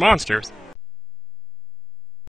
monsters.